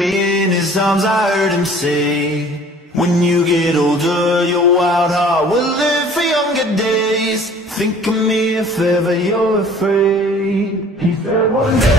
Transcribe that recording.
me in his arms, I heard him say, When you get older, your wild heart will live for younger days. Think of me if ever you're afraid. He said one day.